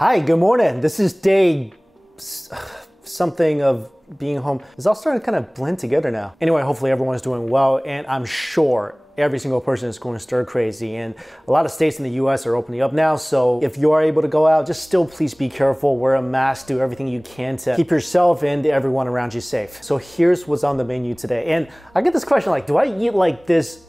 Hi, good morning. This is day something of being home. It's all starting to kind of blend together now. Anyway, hopefully everyone's doing well, and I'm sure every single person is going to stir crazy. And a lot of states in the US are opening up now. So if you are able to go out, just still please be careful, wear a mask, do everything you can to keep yourself and everyone around you safe. So here's what's on the menu today. And I get this question like, do I eat like this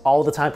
all the time?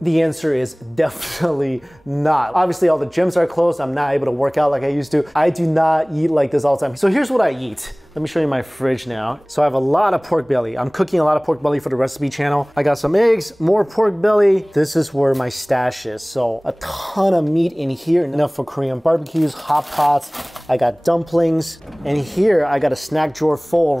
The answer is definitely not. Obviously, all the gyms are closed. I'm not able to work out like I used to. I do not eat like this all the time. So here's what I eat. Let me show you my fridge now. So I have a lot of pork belly. I'm cooking a lot of pork belly for the recipe channel. I got some eggs, more pork belly. This is where my stash is. So a ton of meat in here, enough for Korean barbecues, hot pots. I got dumplings. And here I got a snack drawer full of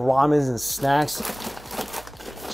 ramens and snacks,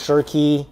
jerky,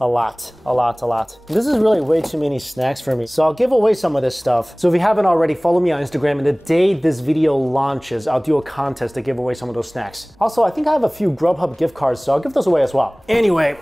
a lot, a lot, a lot. This is really way too many snacks for me. So I'll give away some of this stuff. So if you haven't already, follow me on Instagram and the day this video launches, I'll do a contest to give away some of those snacks. Also, I think I have a few Grubhub gift cards, so I'll give those away as well. Anyway,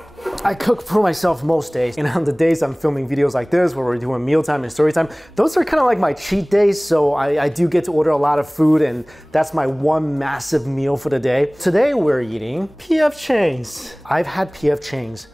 I cook for myself most days. And on the days I'm filming videos like this, where we're doing mealtime and story time, those are kind of like my cheat days. So I, I do get to order a lot of food and that's my one massive meal for the day. Today we're eating PF Chang's. I've had PF Chang's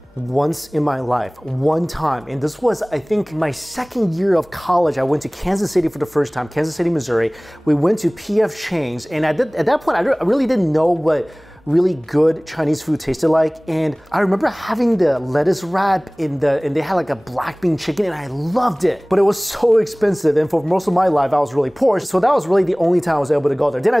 once in my life, one time. And this was, I think, my second year of college. I went to Kansas City for the first time, Kansas City, Missouri. We went to PF Chang's. And at, at that point, I really didn't know what really good Chinese food tasted like. And I remember having the lettuce wrap in the, and they had like a black bean chicken and I loved it. But it was so expensive. And for most of my life, I was really poor. So that was really the only time I was able to go there. Then I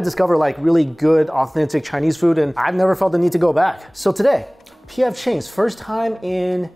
discovered like really good, authentic Chinese food and I've never felt the need to go back. So today, PF Chang's first time in,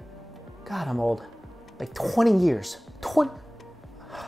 God, I'm old, like 20 years. 20,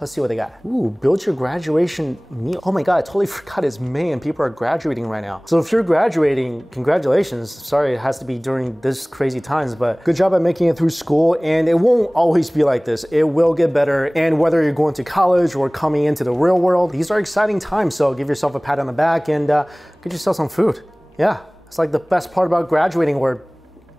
Let's see what they got. Ooh, build your graduation meal. Oh my God, I totally forgot it's May and people are graduating right now. So if you're graduating, congratulations. Sorry, it has to be during this crazy times, but good job at making it through school. And it won't always be like this. It will get better. And whether you're going to college or coming into the real world, these are exciting times. So give yourself a pat on the back and uh, get yourself some food. Yeah, it's like the best part about graduating or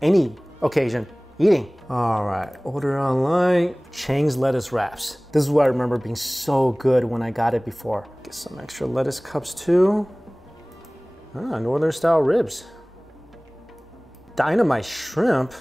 any occasion, eating. All right, order online, Chang's lettuce wraps. This is what I remember being so good when I got it before. Get some extra lettuce cups too. Ah, northern style ribs. Dynamite shrimp.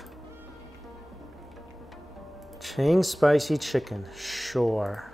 Chang spicy chicken, sure.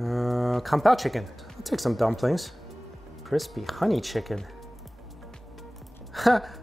Uh, Kung Pao chicken. I'll take some dumplings. Crispy honey chicken.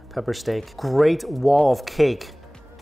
Pepper steak. Great wall of cake.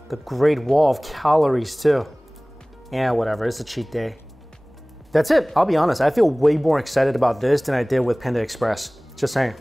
The great wall of calories too. Yeah, whatever, it's a cheat day. That's it, I'll be honest, I feel way more excited about this than I did with Panda Express. Just saying.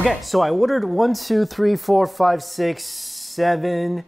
Okay, so I ordered one, two, three, four, five, six, seven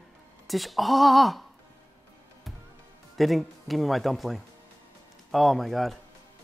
dish. Ah! Oh! They didn't give me my dumpling. Oh my God.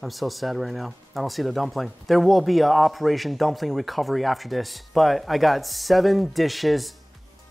I'm so sad right now. I don't see the dumpling. There will be an Operation Dumpling Recovery after this, but I got seven dishes,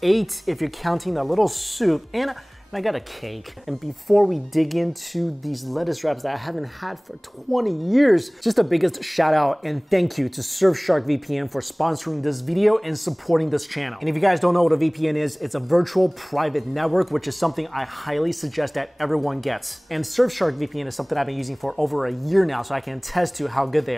eight if you're counting the little soup, and and I got a cake. And before we dig into these lettuce wraps that I haven't had for 20 years, just the biggest shout out and thank you to Surfshark VPN for sponsoring this video and supporting this channel. And if you guys don't know what a VPN is, it's a virtual private network, which is something I highly suggest that everyone gets. And Surfshark VPN is something I've been using for over a year now, so I can attest to how good they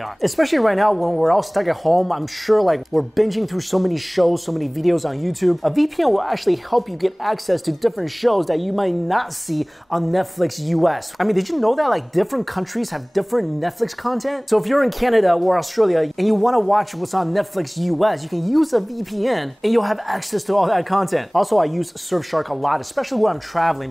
are. Especially right now when we're all stuck at home, I'm sure like we're binging through so many shows, so many videos on YouTube. A VPN will actually help you get access to different shows that you might not see on Netflix US. I mean, did you know that like different countries have different Netflix content? So if you're in Canada or Australia and you wanna watch what's on Netflix US, you can use a VPN and you'll have access to all that content. Also, I use Surfshark a lot, especially when I'm traveling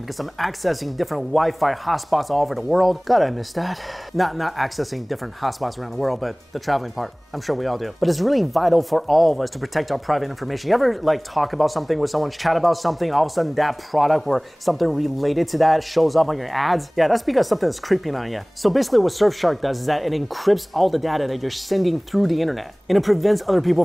because I'm accessing different Wi-Fi hotspots all over the world. God, I missed that. Not, not accessing different hotspots around the world, but the traveling part. I'm sure we all do. But it's really vital for all of us to protect our private information. You ever like talk about something with someone, chat about something, all of a sudden that product or something related to that shows up on your ads, yeah, that's because something is creeping on you. So basically what Surfshark does is that it encrypts all the data that you're sending through the internet and it prevents other people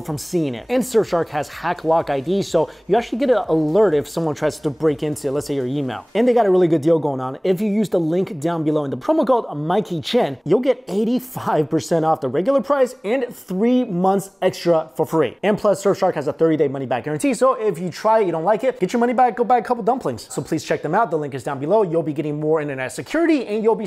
from seeing it. And Surfshark has hack lock ID, so you actually get an alert if someone tries to break into, let's say your email. And they got a really good deal going on. If you use the link down below in the promo code Mikey Chen, you'll get 85% off the regular price and three months extra for free. And plus Surfshark has a 30 day money back guarantee. So if you try it, you don't like it, get your money back, go buy a couple dumplings. So please check them out. The link is down below. You'll be getting more internet security and you'll be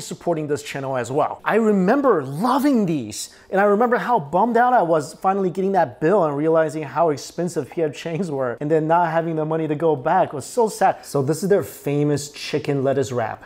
supporting this channel as well. I remember loving these and I remember how bummed out I was finally getting that bill and realizing how expensive PF Chang's were and then not having the money to go back was so sad. So this is their famous chicken lettuce wrap.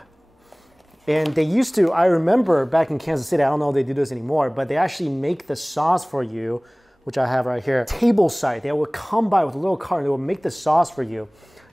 And they used to, I remember back in Kansas City, I don't know if they do this anymore, but they actually make the sauce for you, which I have right here, table side. They would come by with a little cart and they would make the sauce for you.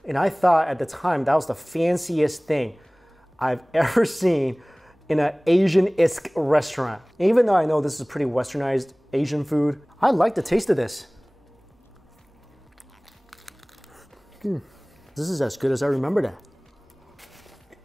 And I thought at the time that was the fanciest thing I've ever seen in an Asian-esque restaurant. Even though I know this is pretty westernized Asian food, I like the taste of this. Mm. This is as good as I remember that.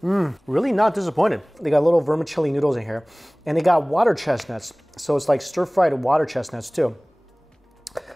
Mmm, really not disappointed. They got little vermicelli noodles in here and they got water chestnuts. So it's like stir fried water chestnuts too.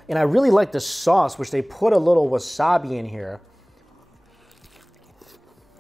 And I really like the sauce, which they put a little wasabi in here.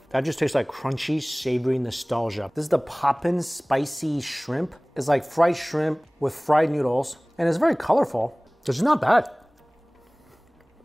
That just tastes like crunchy, savory nostalgia. This is the Poppin spicy shrimp. It's like fried shrimp with fried noodles and it's very colorful. This is not bad.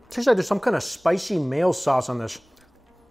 Tastes like there's some kind of spicy mayo sauce on this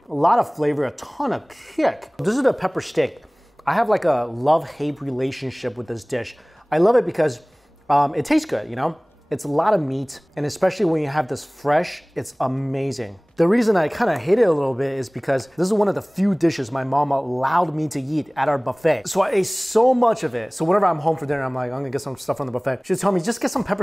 a lot of flavor, a ton of kick. This is the pepper steak. I have like a love-hate relationship with this dish. I love it because um, it tastes good, you know? It's a lot of meat, and especially when you have this fresh, it's amazing. The reason I kind of hate it a little bit is because this is one of the few dishes my mom allowed me to eat at our buffet. So I ate so much of it. So whenever I'm home for dinner, I'm like, I'm gonna get some stuff from the buffet. She'd tell me, just get some pepper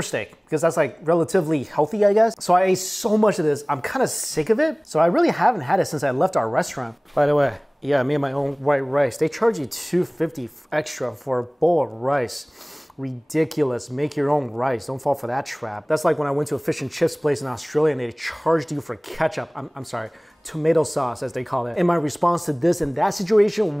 steak, because that's like relatively healthy, I guess. So I ate so much of this, I'm kind of sick of it. So I really haven't had it since I left our restaurant. By the way, yeah, I made my own white rice. They charge you 250 extra for a bowl of rice ridiculous. Make your own rice. Don't fall for that trap. That's like when I went to a fish and chips place in Australia and they charged you for ketchup. I'm, I'm sorry, tomato sauce as they call it. And my response to this and that situation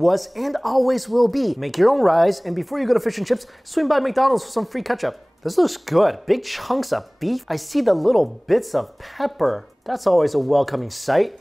was and always will be, make your own rice and before you go to fish and chips, swing by McDonald's for some free ketchup. This looks good. Big chunks of beef. I see the little bits of pepper. That's always a welcoming sight.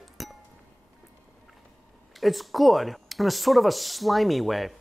It's good in a sort of a slimy way.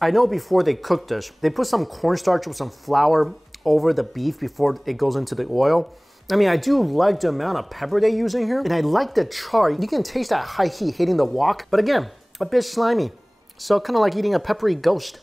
I know before they cook this, they put some cornstarch with some flour over the beef before it goes into the oil. I mean, I do like the amount of pepper they use in here, and I like the char. You can taste that high heat hitting the wok, but again, a bit slimy. So kind of like eating a peppery ghost.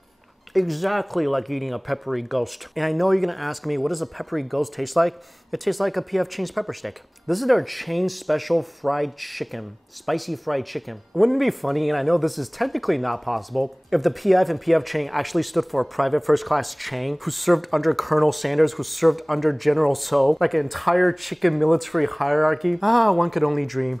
Exactly like eating a peppery ghost. And I know you're gonna ask me, what does a peppery ghost taste like? It tastes like a PF Chang's pepper steak. This is their chain special fried chicken, spicy fried chicken. Wouldn't it be funny, and I know this is technically not possible, if the PF and PF Chang actually stood for a private first class Chang who served under Colonel Sanders, who served under General Tso, like an entire chicken military hierarchy? Ah, one could only dream.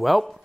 Well,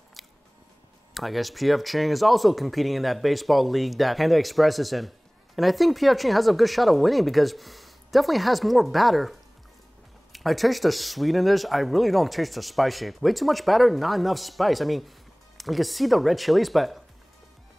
I guess PF Chang is also competing in that baseball league that Panda Express is in. And I think PF Chang has a good shot of winning because definitely has more batter. I taste the sweet in this. I really don't taste the spicy. Way too much batter, not enough spice. I mean, you can see the red chilies, but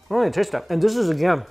I don't really taste that. And this is, again,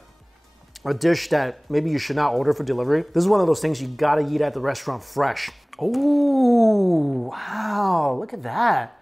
a dish that maybe you should not order for delivery. This is one of those things you gotta eat at the restaurant fresh. Oh, wow, look at that.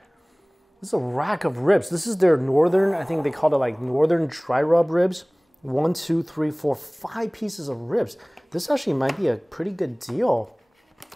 This is a rack of ribs. This is their northern, I think they called it like northern dry rub ribs. One, two, three, four, five pieces of ribs. This actually might be a pretty good deal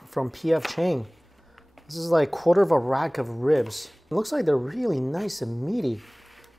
from PF Chang. This is like quarter of a rack of ribs. It looks like they're really nice and meaty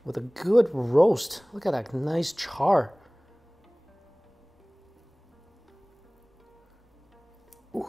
with a good roast. Look at that nice char. Ooh.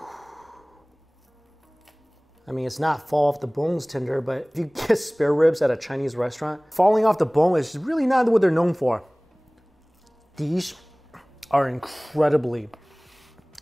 I mean, it's not fall off the bones tender, but if you get spare ribs at a Chinese restaurant, falling off the bone is really not what they're known for. These are incredibly,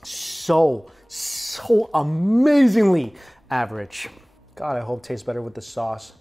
so, so amazingly average. God, I hope it tastes better with the sauce.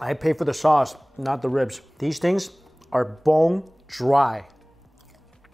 I pay for the sauce, not the ribs. These things are bone dry.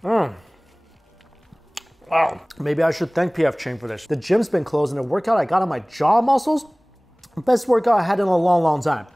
Mmm. Wow. Maybe I should thank PF Chang for this. The gym's been closed and the workout I got on my jaw muscles, best workout I had in a long, long time.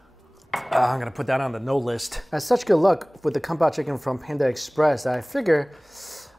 Uh, I'm gonna put that on the no list. I had such good luck with the Kung Pao chicken from Panda Express that I figure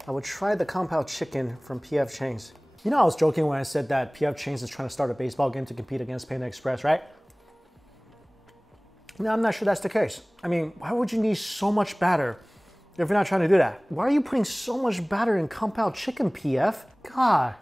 I would try the Kung Pao chicken from PF Chang's. You know I was joking when I said that PF Chang's is trying to start a baseball game to compete against Panda Express, right? No, I'm not sure that's the case. I mean, why would you need so much batter if you're not trying to do that? Why are you putting so much batter in Pao chicken, PF? God.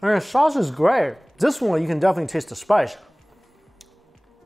The sauce is great. This one, you can definitely taste the spice.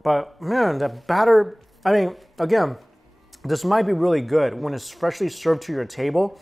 But man, the batter, I mean, again, this might be really good when it's freshly served to your table.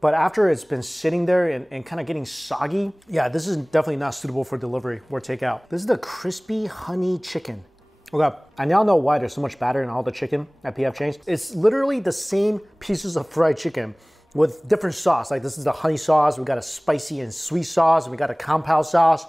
But after it's been sitting there and, and kind of getting soggy, yeah, this is definitely not suitable for delivery or takeout. This is the crispy honey chicken. Okay, I now know why there's so much batter in all the chicken at PF Chang's. It's literally the same pieces of fried chicken with different sauce. Like this is the honey sauce, we got a spicy and sweet sauce, we got a Pao sauce.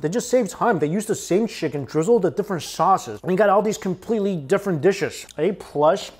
They just save time. They use the same chicken, drizzle the different sauces. And you got all these completely different dishes. A plus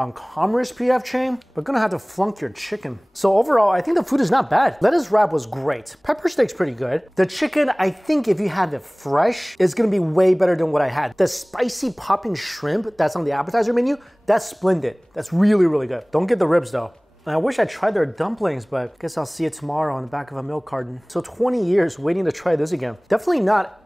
on Commerce PF Chang, but gonna have to flunk your chicken. So overall, I think the food is not bad. Lettuce wrap was great. Pepper steak's pretty good. The chicken, I think if you had it fresh, is gonna be way better than what I had. The spicy popping shrimp that's on the appetizer menu, that's splendid. That's really, really good. Don't get the ribs though. I wish I tried their dumplings, but I guess I'll see it tomorrow on the back of a milk carton. So 20 years waiting to try this again. Definitely not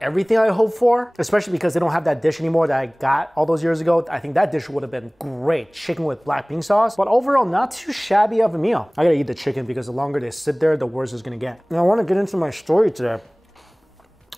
everything I hope for, especially because they don't have that dish anymore that I got all those years ago. I think that dish would have been great, chicken with black bean sauce. But overall, not too shabby of a meal. I gotta eat the chicken because the longer they sit there, the worse it's gonna get. And I wanna get into my story today.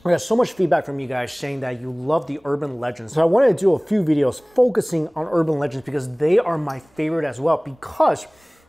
I got so much feedback from you guys saying that you love the urban legends. So I wanted to do a few videos focusing on urban legends because they are my favorite as well because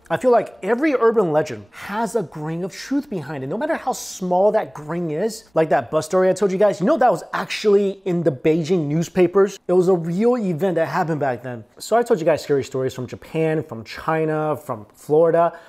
I feel like every urban legend has a grain of truth behind it, no matter how small that grain is. Like that bus story I told you guys, you know that was actually in the Beijing newspapers. It was a real event that happened back then. So I told you guys scary stories from Japan, from China, from Florida.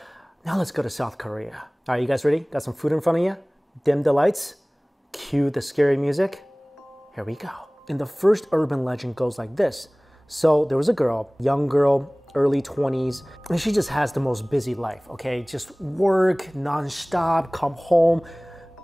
Now let's go to South Korea. All right, you guys ready? Got some food in front of you? Dim the lights, cue the scary music. Here we go. And the first urban legend goes like this. So there was a girl, young girl, early 20s, and she just has the most busy life, okay? Just work nonstop, come home,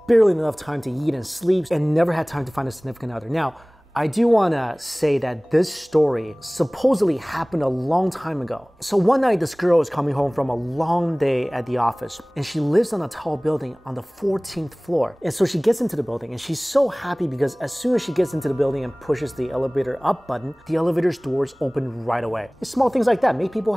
barely enough time to eat and sleep, and never had time to find a significant other. Now, I do want to say that this story supposedly happened a long time ago. So one night this girl is coming home from a long day at the office and she lives on a tall building on the 14th floor. And so she gets into the building and she's so happy because as soon as she gets into the building and pushes the elevator up button, the elevator's doors open right away. It's small things like that make people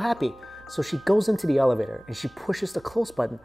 happy. So she goes into the elevator and she pushes the close button.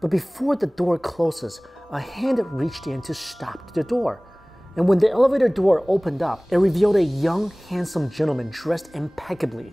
But before the door closes, a hand reached in to stop the door. And when the elevator door opened up, it revealed a young, handsome gentleman dressed impeccably.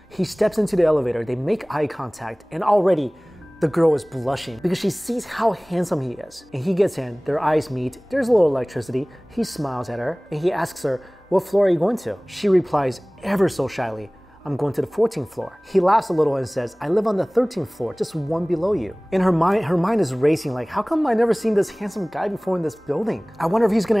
He steps into the elevator, they make eye contact, and already the girl is blushing because she sees how handsome he is. And he gets in, their eyes meet, there's a little electricity, he smiles at her, and he asks her, What floor are you going to? She replies ever so shyly, I'm going to the 14th floor. He laughs a little and says, I live on the 13th floor, just one below you. In her mind, her mind is racing like, how come I never seen this handsome guy before in this building? I wonder if he's gonna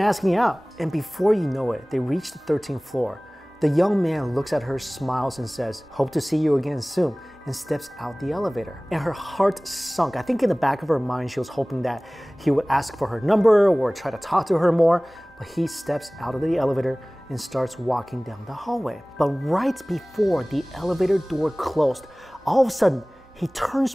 ask me out. And before you know it, they reach the 13th floor. The young man looks at her, smiles, and says, Hope to see you again soon, and steps out the elevator. And her heart sunk. I think in the back of her mind, she was hoping that he would ask for her number or try to talk to her more. But he steps out of the elevator and starts walking down the hallway. But right before the elevator door closed, all of a sudden, he turns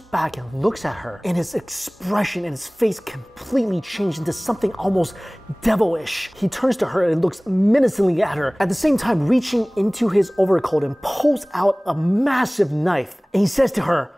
back and looks at her, and his expression and his face completely changed into something almost devilish. He turns to her and looks menacingly at her, at the same time reaching into his overcoat and pulls out a massive knife. And he says to her,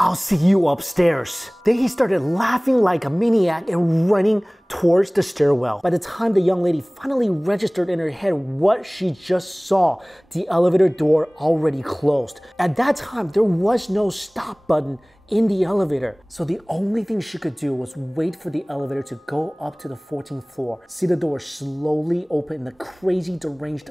I'll see you upstairs. Then he started laughing like a maniac and running towards the stairwell. By the time the young lady finally registered in her head what she just saw, the elevator door already closed. At that time, there was no stop button in the elevator. So the only thing she could do was wait for the elevator to go up to the 14th floor, see the door slowly open in the crazy deranged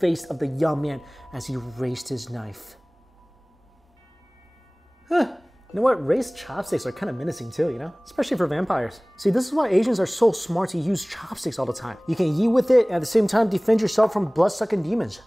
face of the young man as he raised his knife. Huh. You know what? Raised chopsticks are kind of menacing too, you know? Especially for vampires. See, this is why Asians are so smart to use chopsticks all the time. You can eat with it and at the same time defend yourself from blood-sucking demons.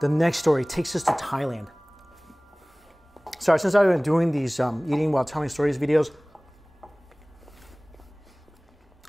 The next story takes us to Thailand. Sorry, since I've been doing these um, eating while telling stories videos,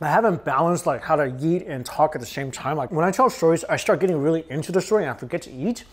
I haven't balanced like how to eat and talk at the same time. Like when I tell stories, I start getting really into the story and I forget to eat.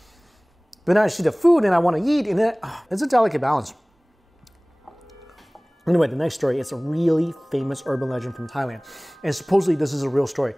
But now I see the food and I want to eat, and uh, it's a delicate balance. Anyway, the next story, it's a really famous urban legend from Thailand. And supposedly this is a real story.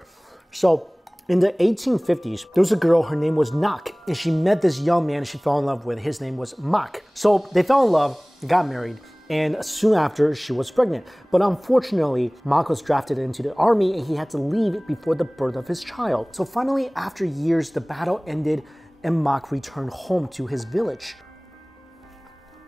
So in the 1850s, there was a girl, her name was Nak, and she met this young man she fell in love with. His name was Mak. So they fell in love, got married, and soon after she was pregnant. But unfortunately, Mak was drafted into the army and he had to leave before the birth of his child. So finally, after years, the battle ended and Mak returned home to his village.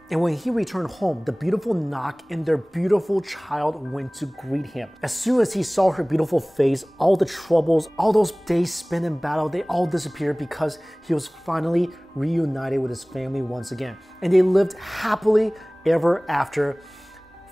And when he returned home, the beautiful Nak and their beautiful child went to greet him. As soon as he saw her beautiful face, all the troubles, all those days spent in battle, they all disappeared because he was finally reunited with his family once again. And they lived happily ever after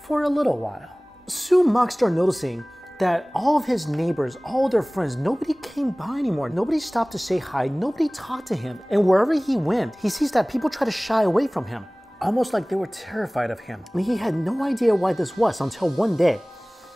for a little while. Soon Mak started noticing that all of his neighbors, all their friends, nobody came by anymore. Nobody stopped to say hi. Nobody talked to him. And wherever he went, he sees that people try to shy away from him almost like they were terrified of him. And he had no idea why this was until one day.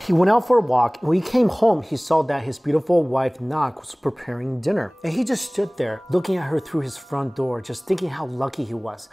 He went out for a walk. and When he came home, he saw that his beautiful wife Nak was preparing dinner. And he just stood there looking at her through his front door, just thinking how lucky he was.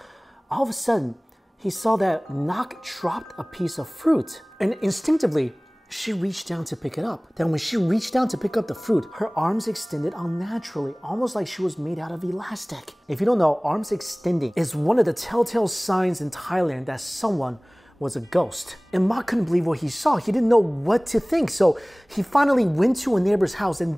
All of a sudden, he saw that Nak dropped a piece of fruit. And instinctively, she reached down to pick it up. Then when she reached down to pick up the fruit, her arms extended unnaturally, almost like she was made out of elastic. If you don't know, arms extending is one of the telltale signs in Thailand that someone was a ghost. And Mak couldn't believe what he saw. He didn't know what to think. So he finally went to a neighbor's house and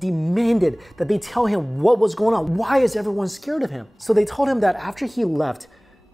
demanded that they tell him what was going on. Why is everyone scared of him? So they told him that after he left,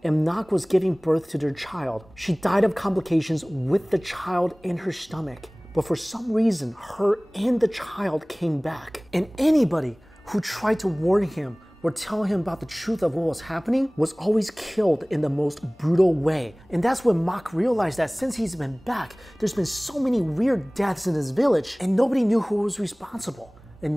Nak was giving birth to their child. She died of complications with the child in her stomach. But for some reason, her and the child came back. And anybody who tried to warn him or tell him about the truth of what was happening was always killed in the most brutal way. And that's when Mak realized that since he's been back, there's been so many weird deaths in his village and nobody knew who was responsible and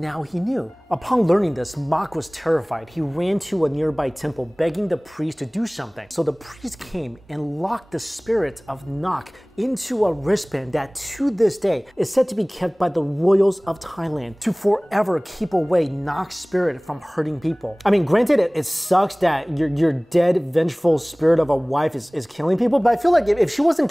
now he knew. Upon learning this, Mak was terrified. He ran to a nearby temple begging the priest to do something. So the priest came and locked the spirit of Nak into a wristband that to this day is said to be kept by the royals of Thailand to forever keep away Nak's spirit from hurting people. I mean, granted, it, it sucks that your, your dead, vengeful spirit of a wife is, is killing people, but I feel like if, if she wasn't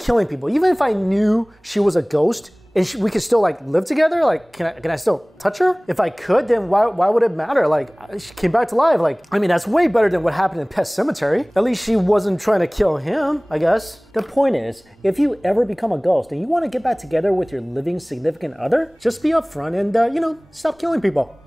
killing people, even if I knew she was a ghost, and she, we could still like live together. Like, can I can I still touch her? If I could, then why why would it matter? Like, she came back to life. Like, I mean, that's way better than what happened in Pet Sematary. At least she wasn't trying to kill him. I guess. The point is, if you ever become a ghost and you want to get back together with your living significant other, just be upfront and uh, you know stop killing people.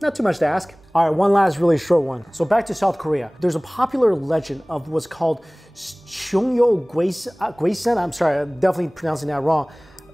Not too much to ask. All right, one last really short one. So back to South Korea. There's a popular legend of what's called Cheongyo Gwaesen. I'm sorry, I'm definitely pronouncing that wrong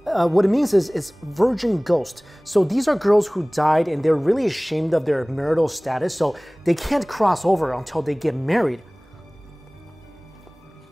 uh, what it means is it's virgin ghost. So these are girls who died and they're really ashamed of their marital status, so they can't cross over until they get married.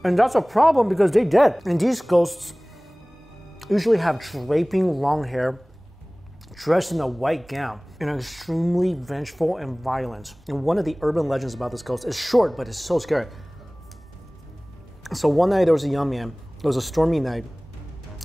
And that's a problem because they dead. And these ghosts usually have draping long hair, dressed in a white gown, and are extremely vengeful and violent. And one of the urban legends about this ghost is short, but it's so scary. So one night there was a young man, it was a stormy night,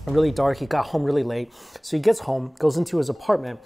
really dark. He got home really late. So he gets home, goes into his apartment,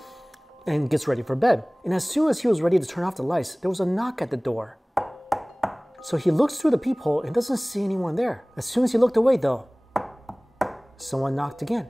and gets ready for bed. And as soon as he was ready to turn off the lights, there was a knock at the door. So he looks through the peephole and doesn't see anyone there. As soon as he looked away, though, someone knocked again.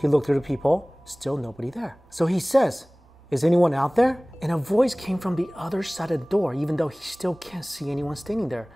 He looked through the peephole, still nobody there. So he says, Is anyone out there? And a voice came from the other side of the door, even though he still can't see anyone standing there.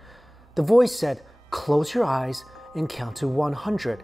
The voice said, Close your eyes and count to 100.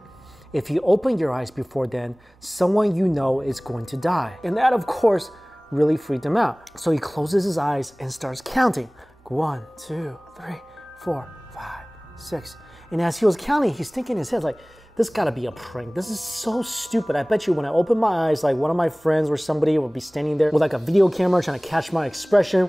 If you open your eyes before then, someone you know is going to die. And that, of course, really freaked him out. So he closes his eyes and starts counting. One, two, three, four, five, six. And as he was counting, he's thinking in his head, like, this gotta be a prank. This is so stupid. I bet you when I open my eyes, like one of my friends or somebody would be standing there with like a video camera trying to catch my expression.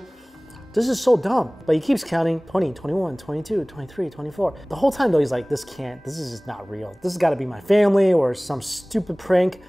This is so dumb. But he keeps counting 20, 21, 22, 23, 24. The whole time though, he's like, this can't, this is just not real. This has gotta be my family or some stupid prank.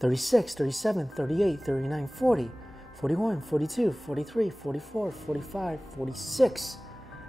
36, 37, 38, 39, 40, 41, 42, 43, 44, 45, 46.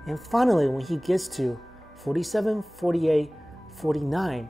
And finally, when he gets to 47, 48, 49,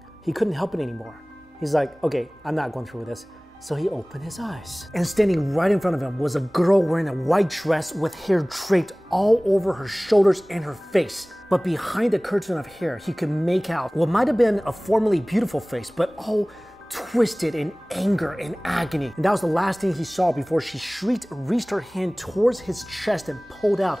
he couldn't help it anymore. He's like, okay, I'm not going through with this. So he opened his eyes. And standing right in front of him was a girl wearing a white dress with hair draped all over her shoulders and her face. But behind the curtain of hair, he could make out what might have been a formerly beautiful face, but all twisted in anger and agony. And that was the last thing he saw before she shrieked, reached her hand towards his chest and pulled out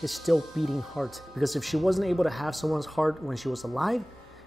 his still beating heart. Because if she wasn't able to have someone's heart when she was alive,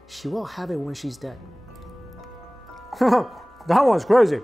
she will have it when she's dead. that one's crazy.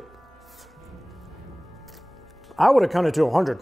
I would have counted to 100.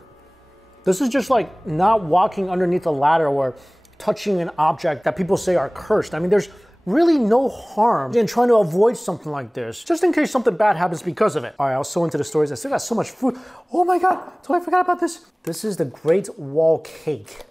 This is just like not walking underneath a ladder or touching an object that people say are cursed. I mean, there's really no harm in trying to avoid something like this, just in case something bad happens because of it. All right, I was so into the stories. I still got so much food. Oh my God, totally forgot about this. This is the Great Wall Cake.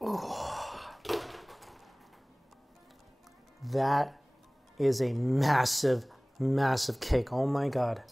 Oh. That is a massive, massive cake. Oh my God.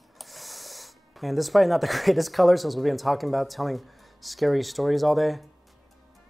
And this is probably not the greatest color since we've been talking about telling scary stories all day,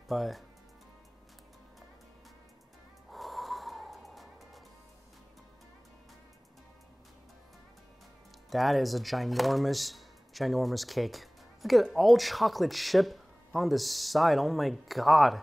but That is a ginormous, ginormous cake. Look at all chocolate chip on the side. Oh my God.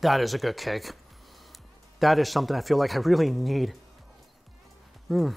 That is a good cake. That is something I feel like I really need. Mm.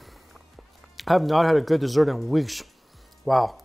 I have not had a good dessert in weeks. Wow.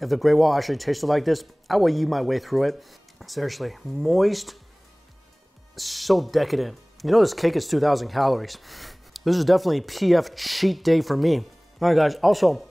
If the Great Wall actually tasted like this, I would eat my way through it. Seriously, moist, so decadent. You know this cake is 2,000 calories. This is definitely PF cheat day for me. All right, guys. Also,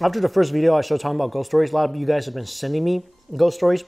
after the first video, I started talking about ghost stories. A lot of you guys have been sending me ghost stories.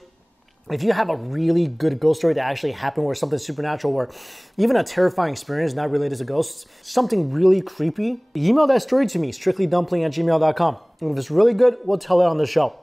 If you have a really good ghost story that actually happened where something supernatural or even a terrifying experience not related to ghosts, something really creepy, email that story to me, strictlydumpling at gmail.com. And if it's really good, we'll tell it on the show.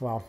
Wow.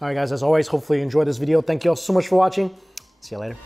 All right, guys, as always, hopefully you enjoyed this video. Thank you all so much for watching. See you later.